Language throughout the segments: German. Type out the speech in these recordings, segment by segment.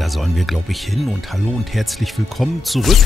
da sollen wir, glaube ich, hin. Und hallo und herzlich willkommen zurück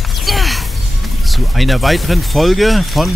zu einer weiteren Folge von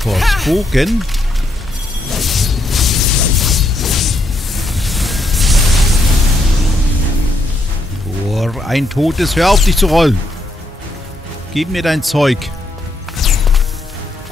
Forspoken. Oh, ein totes. Hör auf, dich zu rollen. Gib mir dein Zeug.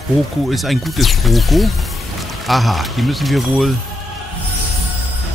Kroko ist ein gutes Kroko. Aha, hier müssen wir wohl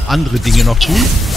andere Dinge noch tun.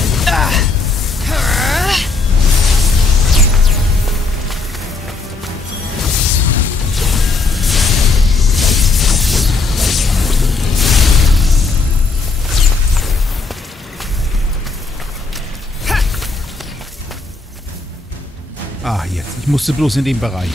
Ah, jetzt. Ich musste bloß in den Bereich.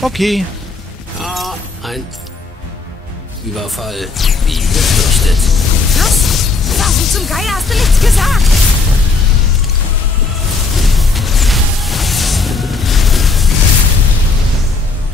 Okay. Ah, ein Überfall. Wie befürchtet. Was? Warum zum Geier hast du nichts gesagt?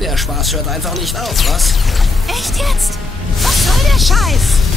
Der Spaß hört einfach nicht auf, was? Echt jetzt? Was soll der Scheiß?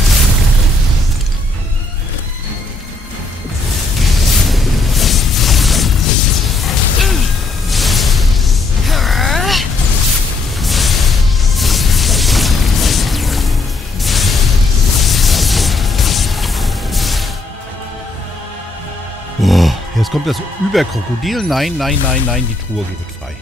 Jetzt kommt das Überkrokodil. Nein, nein, nein, nein, die Truhe geht frei.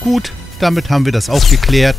Gut, damit haben wir das auch geklärt.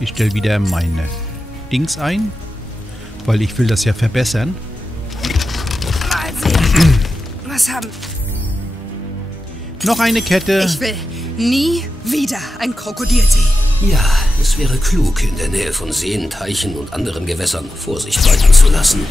Ich stelle wieder meine Dings ein, weil ich will das ja verbessern. Mal sehen. Was haben... Noch eine Kette. Ich will nie wieder ein Krokodil sehen. Ja, es wäre klug, in der Nähe von Seen, Teichen und anderen Gewässern Vorsicht walten zu lassen.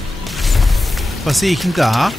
Was sehe ich denn da?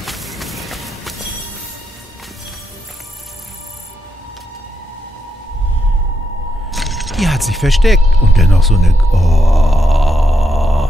Die hat sich versteckt. Und dann noch so eine... Oh.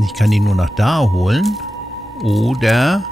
Ich kann die nur nach da holen. Oder...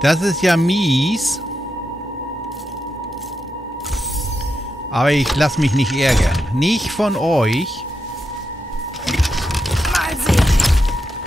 Das ist ja mies. Aber ich lasse mich nicht ärgern. Nicht von euch. Mal sehen.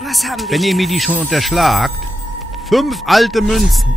Was haben wir Wenn ihr mir die schon unterschlagt. Fünf alte Münzen.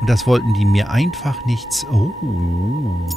Und das wollten die mir einfach nichts... Oh,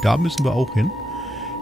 da müssen wir auch hin.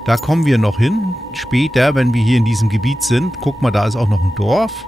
Da kommen wir noch hin. Später, wenn wir hier in diesem Gebiet sind. Guck mal, da ist auch noch ein Dorf.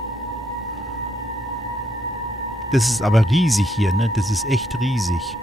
Das ist aber riesig hier, ne? Das ist echt riesig.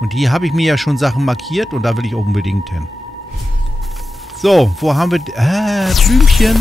Und hier habe ich mir ja schon Sachen markiert und da will ich unbedingt hin. So, wo haben wir... Ah, Blümchen.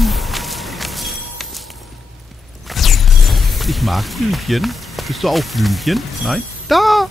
Ich mag Blümchen. Bist du auch Blümchen? Nein? Da!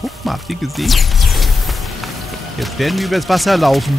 Guck mal, habt ihr gesehen? Jetzt werden wir übers Wasser laufen.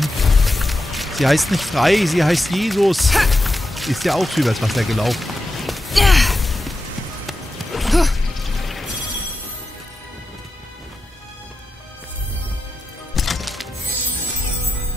Sie heißt nicht frei, sie heißt Jesus. Ist ja auch übers Wasser gelaufen.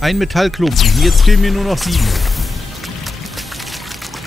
Ein Metallklumpen. Jetzt fehlen mir nur noch sieben.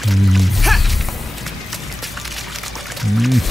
Hm. Hm.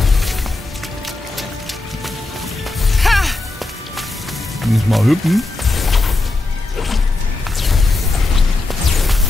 Muss mal hüppen.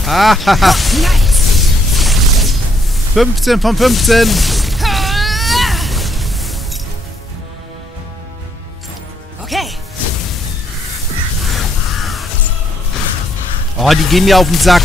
Ah, 15 von 15. Okay. Oh, die gehen mir auf den Sack.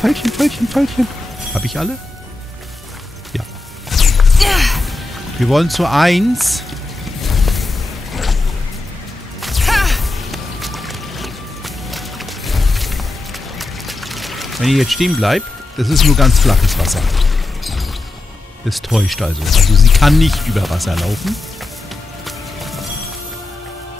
Pfeilchen, Pfeilchen, Pfeilchen. Hab ich alle? Ja. Wir wollen zu 1. Wenn ich jetzt stehen bleibe, das ist nur ganz flaches Wasser. Das täuscht also. Also sie kann nicht über Wasser laufen.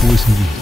Wo ist denn die?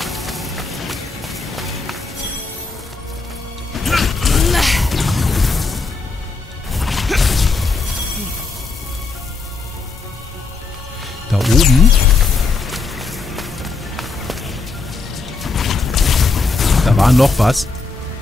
Da war noch was.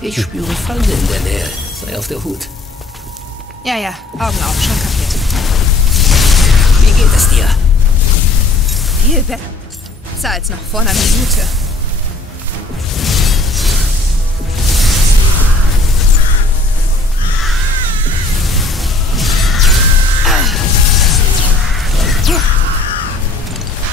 Ich spüre Feinde in der Nähe. Sei auf der Hut. Ja, ja, Augen auf, schon kapiert. Wie geht es dir? Viel besser als noch vor einer Minute.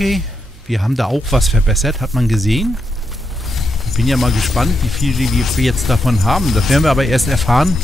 Okay, wir haben da auch was verbessert, hat man gesehen. Ich bin ja mal gespannt, wie viel wir jetzt davon haben. Das werden wir aber erst erfahren,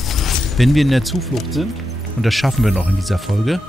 wenn wir in der Zuflucht sind. Und das schaffen wir noch in dieser Folge.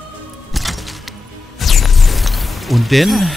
Und dann,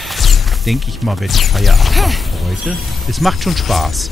denke ich mal, werde ich Feierabend für heute. Es macht schon Spaß.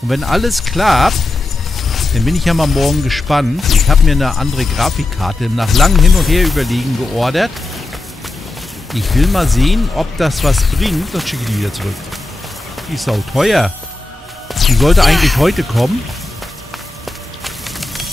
Und wenn alles klappt, dann bin ich ja mal morgen gespannt. Ich habe mir eine andere Grafikkarte nach langem Hin und Her überlegen geordert. Ich will mal sehen, ob das was bringt. Dann schicke ich die wieder zurück. Die ist sau teuer. Die sollte eigentlich heute kommen.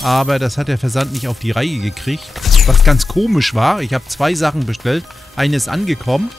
Aber das hat der Versand nicht auf die Reihe gekriegt. Was ganz komisch war. Ich habe zwei Sachen bestellt. Eine ist angekommen.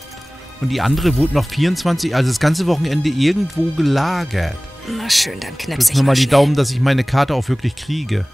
Und die andere wurde noch 24, also das ganze Wochenende irgendwo gelagert. Na schön, dann knipse ich mal mal die schnell. Daumen, dass ich meine Karte auch wirklich kriege.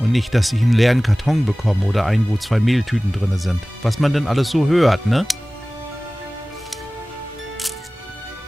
Und nicht, dass ich einen leeren Karton bekomme oder einen, wo zwei Mehltüten drin sind. Was man denn alles so hört, ne?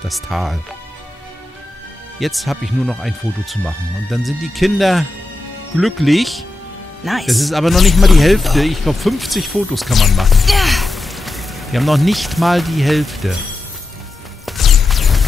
Das Tal. Jetzt habe ich nur noch ein Foto zu machen. Und dann sind die Kinder glücklich. Nice. Das ist aber noch nicht mal die Hälfte. Ich glaube, 50 Fotos kann man machen. Wir haben noch nicht mal die Hälfte.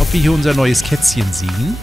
Ob wir hier unser neues Kätzchen sehen?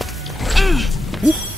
Huch.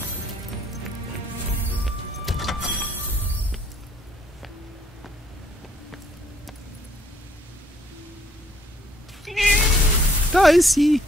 Da ist sie.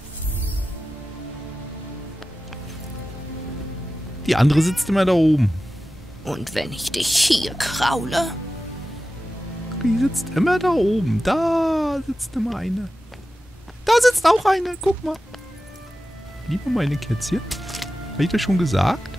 Die andere sitzt immer da oben. Und wenn ich dich hier kraule? Die sitzt immer da oben. Da sitzt immer eine. Da sitzt auch eine. Guck mal. Liebe meine Kätzchen. Habe ich das schon gesagt?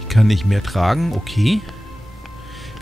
Ich kann nicht mehr tragen. Okay.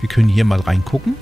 Wir können hier mal reingucken.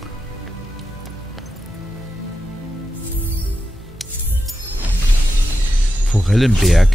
Forellenberg.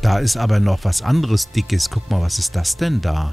Da ist aber noch was anderes Dickes. Guck mal, was ist das denn da?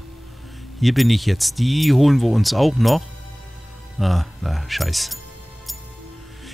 Hier bin ich jetzt. Die holen wir uns auch noch. Ah, na, scheiß.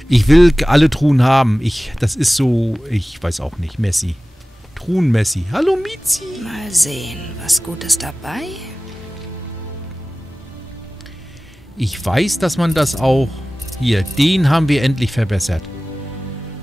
Ich will alle Truhen haben. Ich, das ist so, ich weiß auch nicht, Messi. Truhen-Messi. Hallo, Mizi. Mal sehen, was Gutes dabei? Ich weiß, dass man das auch... Hier, den haben wir endlich verbessert.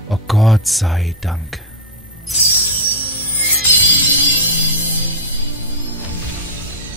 Oh Gott sei Dank.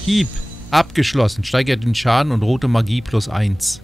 Hieb. Abgeschlossen. Steigert den Schaden und rote Magie plus 1.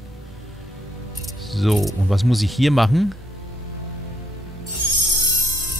So, und was muss ich hier machen?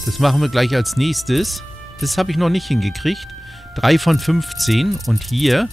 Das machen wir gleich als nächstes. Das habe ich noch nicht hingekriegt. 3 von 15. Und hier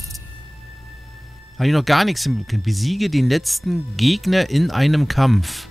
habe ich noch gar nichts hinbekommen. Besiege den letzten Gegner in einem Kampf.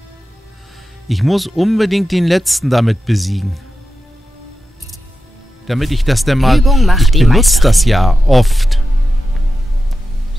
Ich muss unbedingt den letzten damit besiegen. Damit ich das dann mal... Übung macht ich benutze Meisterin. das ja oft.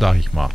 Sag ich mal.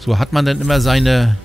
So hat man dann immer seine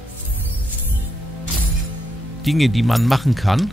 Dinge, die man machen kann.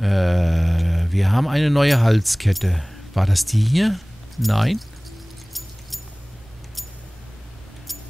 Äh, wir haben eine neue Halskette. War das die hier? Nein.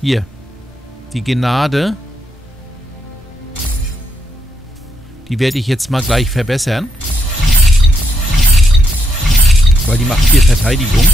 Hier. Die Gnade. Die werde ich jetzt mal gleich verbessern. Weil die macht viel Verteidigung.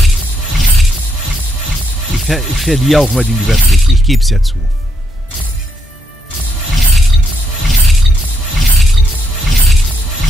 Ich, ver ich verliere auch mal den Überblick. Ich gebe es ja zu.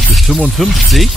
Bis 55.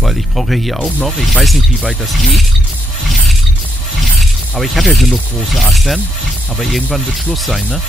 Weil ich brauche ja hier auch noch. Ich weiß nicht, wie weit das geht. Aber ich habe ja genug große Astern. Aber irgendwann wird Schluss sein, ne?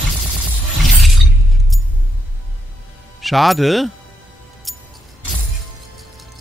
Schade.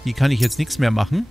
Hier kann ich jetzt nichts mehr machen.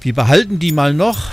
Wir behalten die mal noch.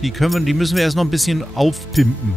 Die können wir, die müssen wir erst noch ein bisschen aufpimpen.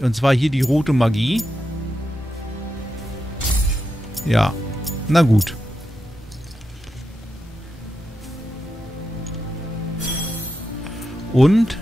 Und zwar hier die rote Magie. Ja. Na gut. Und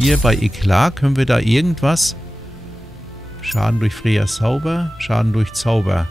hier bei Eklat können wir da irgendwas Schaden durch Freyas Zauber, Schaden durch Zauber.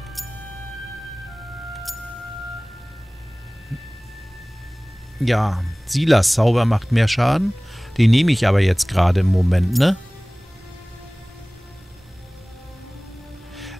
Ja, Silas Zauber macht mehr Schaden. Den nehme ich aber jetzt gerade im Moment, ne?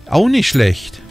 Auch nicht schlecht.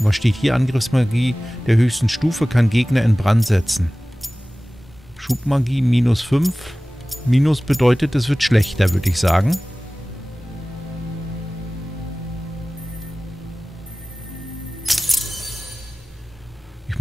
Was steht hier? Angriffsmagie der höchsten Stufe kann Gegner in Brand setzen. Schubmagie minus 5. Minus bedeutet, es wird schlechter, würde ich sagen.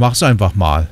mach's einfach mal.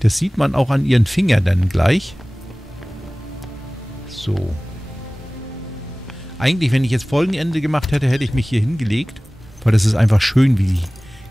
Das sieht man auch an ihren Fingern dann gleich. So. Eigentlich, wenn ich jetzt Folgenende gemacht hätte, hätte ich mich hier hingelegt. Weil das ist einfach schön, wie die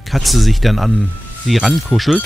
Katze sich dann an sie rankuschelt.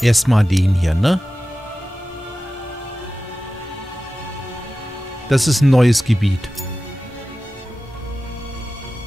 Erstmal den hier, ne? Das ist ein neues Gebiet.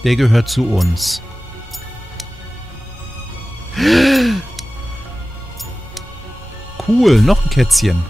Der gehört zu uns. Cool, noch ein Kätzchen.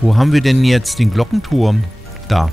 Wo haben wir denn jetzt den Glockenturm? Da.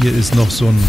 Hier ist noch so ein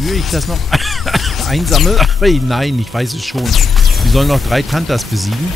wofür ich das noch einsammle. Nein, ich weiß es schon. Wir sollen noch drei Tantas besiegen.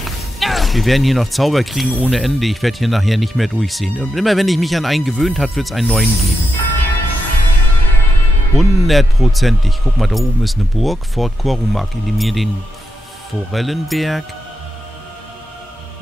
Wir werden hier noch Zauber kriegen ohne Ende. Ich werde hier nachher nicht mehr durchsehen. Und immer wenn ich mich an einen gewöhnt habe, wird es einen neuen geben. Hundertprozentig. Guck mal, da oben ist eine Burg. Fort Korumak. Eliminiere den Forellenberg.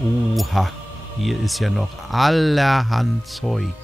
Oha. Hier ist ja noch allerhand Zeug.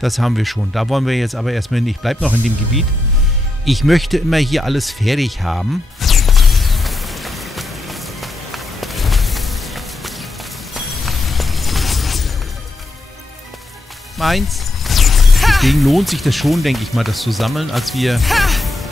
Das haben wir schon. Da wollen wir jetzt aber erstmal nicht. Bleib noch in dem Gebiet. Ich möchte immer hier alles fertig haben. Meins. Deswegen lohnt sich das schon, denke ich mal, das zu sammeln, als wir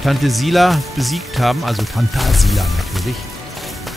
Tante Sila besiegt haben. Also Tanta Sila natürlich.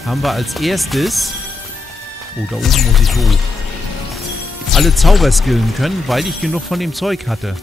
Haben wir als erstes... Oh, da oben muss ich hoch alle Zauber skillen können, weil ich genug von dem Zeug hatte.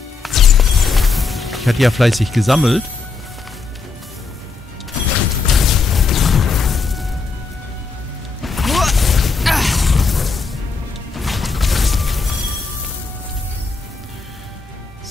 Ich hatte ja fleißig gesammelt.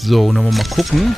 So, dann wollen wir mal gucken.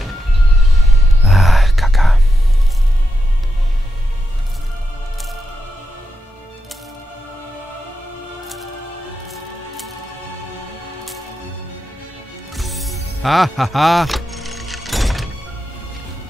Ha, ha, ha.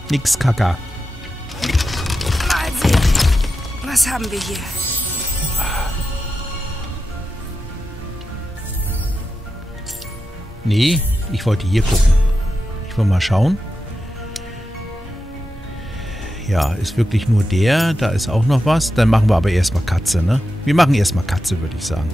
Nix Kacker. Mal sehen. Was haben wir hier? Nee, ich wollte hier gucken. Will mal schauen. Ja, ist wirklich nur der. Da ist auch noch was. Dann machen wir aber erstmal Katze, ne? Wir machen erstmal Katze, würde ich sagen.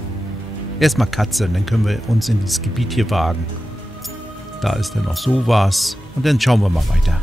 Erstmal Katze, dann können wir uns in dieses Gebiet hier wagen. Da ist dann noch sowas. Und dann schauen wir mal weiter.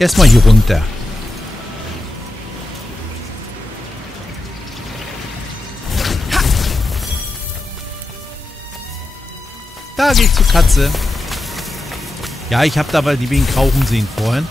Erstmal hier runter. Da geht's zur Katze. Ja, ich habe dabei die wegen Krauchen sehen vorhin.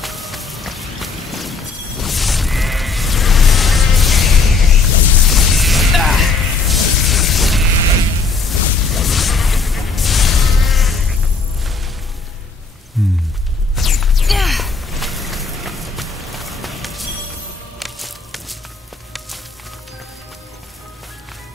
Hm.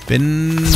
Wenn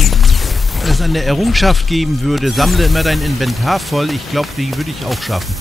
es eine Errungenschaft geben würde, sammle immer dein Inventar voll, ich glaube, die würde ich auch schaffen.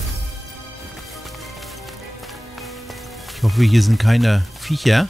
Ich hoffe, hier sind keine Viecher.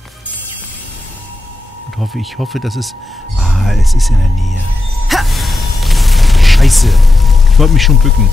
Und hoffe, ich hoffe, dass es... Ah, es ist in der Nähe. Scheiße. Ich wollte mich schon bücken.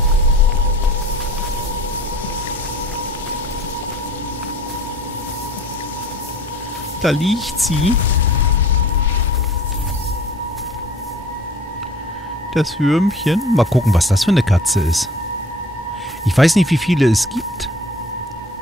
Da liegt sie. Das Würmchen. Mal gucken, was das für eine Katze ist. Ich weiß nicht, wie viele es gibt.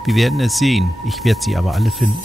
Wir werden es sehen. Ich werde sie aber alle finden.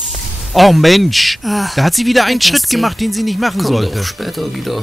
Oh Mensch! Ach, da hat sie wieder einen Schritt sie. gemacht, den sie nicht machen Komm sollte. doch später wieder.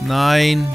Nein.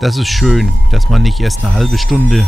Das ist schön, dass man nicht erst eine halbe Stunde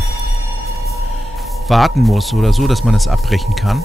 warten muss oder so, dass man es abbrechen kann.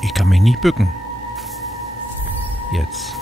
Ich kann mich nicht bücken. Jetzt.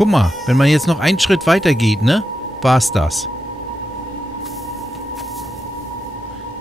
Guck mal, wenn man jetzt noch einen Schritt weiter geht, ne? War's das.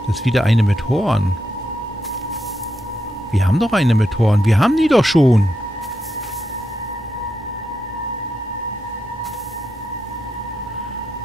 Das ist wieder eine mit Horn. Wir haben doch eine mit Horn. Wir haben die doch schon.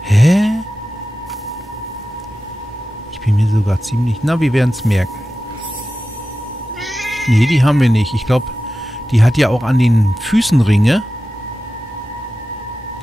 Hä? Ich bin mir sogar ziemlich... Na, wir werden es merken. Nee, die haben wir nicht. Ich glaube, die hat ja auch an den Füßen Ringe.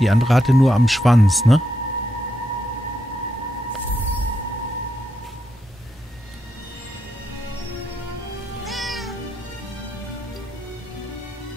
Die andere hatte nur am Schwanz, ne?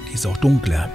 Die ist auch dunkler.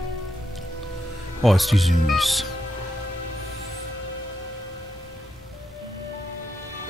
Oh, ist die süß.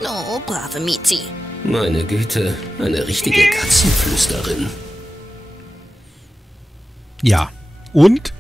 Oh, brave Mizi. Meine Güte, eine richtige Katzenflüsterin. Ja. Und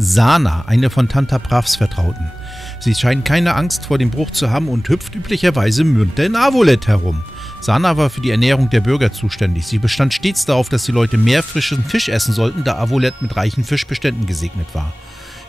Sana, eine von Tanta Bravs Vertrauten. Sie scheint keine Angst vor dem Bruch zu haben und hüpft üblicherweise munter in Avolet herum. Sana war für die Ernährung der Bürger zuständig. Sie bestand stets darauf, dass die Leute mehr frischen Fisch essen sollten, da Avolet mit reichen Fischbeständen gesegnet war.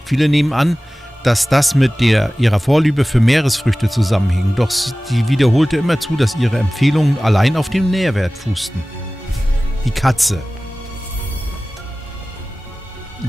Viele nehmen an, dass das mit der, ihrer Vorliebe für Meeresfrüchte zusammenhing, doch sie wiederholte immer zu, dass ihre Empfehlungen allein auf dem Nährwert fußten. Die Katze.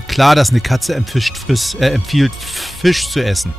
Klar, dass eine Katze friss, äh, empfiehlt, Fisch zu essen.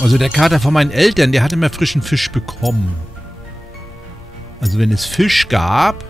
Also der Kater von meinen Eltern, der hat immer frischen Fisch bekommen. Also wenn es Fisch gab,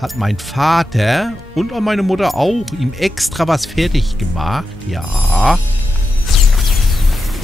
hat mein Vater und auch meine Mutter auch ihm extra was fertig gemacht. Ja.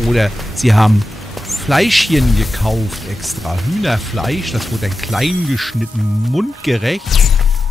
Oder sie haben Fleischchen gekauft extra. Hühnerfleisch, das wurde dann klein geschnitten, mundgerecht.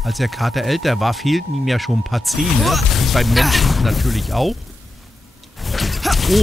Als der Kater älter war, fehlten ihm ja schon ein paar Zähne. Wie beim Menschen natürlich auch.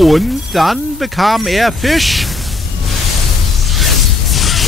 Und dann bekam er Fisch.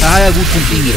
Hat er gut funktioniert.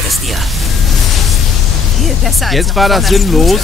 Jetzt war das sinnlos.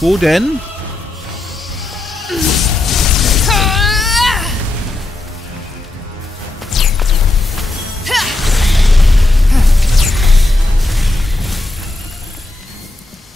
Wo denn?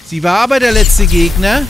Sie war aber der letzte Gegner.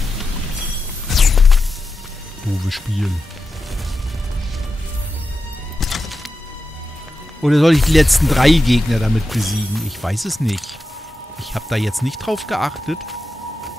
Doofe Spiel. Oder soll ich die letzten drei Gegner damit besiegen? Ich weiß es nicht. Ich habe da jetzt nicht drauf geachtet.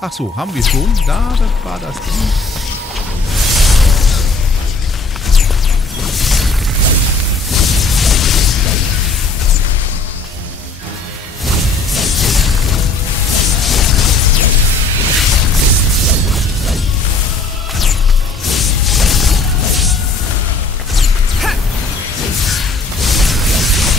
Ach so, haben wir schon. Da, das war das Ding.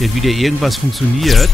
Denn wieder irgendwas funktioniert.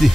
Die,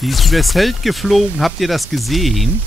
die ist übers Zelt geflogen. Habt ihr das gesehen?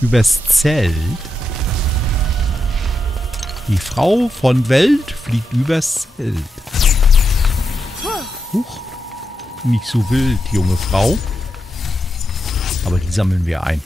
Übers Zelt? Die Frau von Welt fliegt übers Zelt. Huch. Nicht so wild, junge Frau. Aber die sammeln wir ein.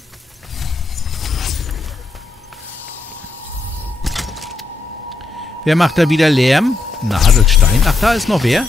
Wer macht da wieder Lärm? Nadelstein. Ach, da ist noch wer.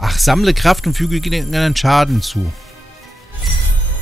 Ach, sammle Kraft und füge einen Schaden zu.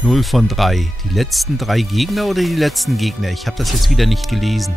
0 von 3. Die letzten drei Gegner oder die letzten Gegner? Ich habe das jetzt wieder nicht gelesen.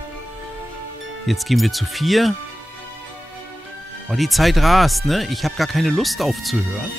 Jetzt gehen wir zu 4. Oh, die Zeit rast, ne? Ich habe gar keine Lust aufzuhören.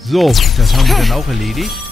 So, das haben wir dann auch erledigt.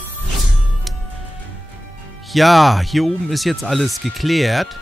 Ja, hier oben ist jetzt alles geklärt.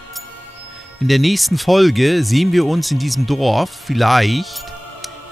In der nächsten Folge sehen wir uns in diesem Dorf, vielleicht.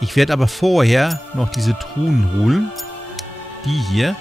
Ich werde aber vorher noch diese Truhen holen. Die hier.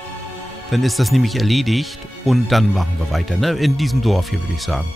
Dann ist das nämlich erledigt und dann machen wir weiter, ne? In diesem Dorf hier, würde ich sagen.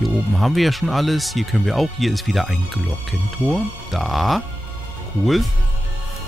Hier oben haben wir ja schon alles. Hier können wir auch. Hier ist wieder ein Glockentor. Da. Cool.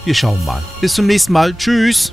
Wir schauen mal. Bis zum nächsten Mal. Tschüss.